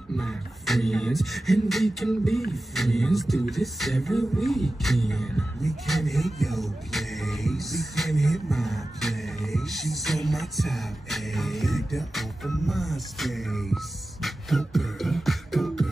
with my friends, and we can be friends. Do this every weekend. We can hit your place. We can hit my place. She's on my top eight. I to open MySpace. Go girl, go girl.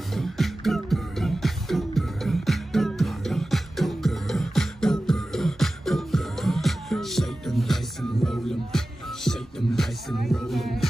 Shake them nice and roll them.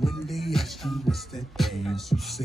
When they ask you what's that dance, you say.